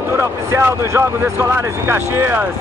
abertura oficial dos Jogos Escolares de Caxias,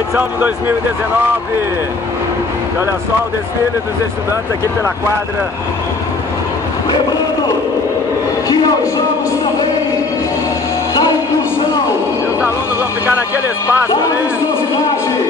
edição de 2019. E olha só o desfile dos estudantes aqui pela quadra. Lembrando que nós vamos também dar inclusão. E os alunos vão ficar naquele espaço da ali.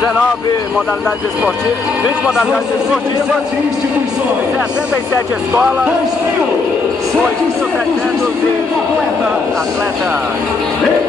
19 modalidades esportivas, 20 modalidades esportivas, 67 instituições. 67 escolas, 2.750 8.750 atletas.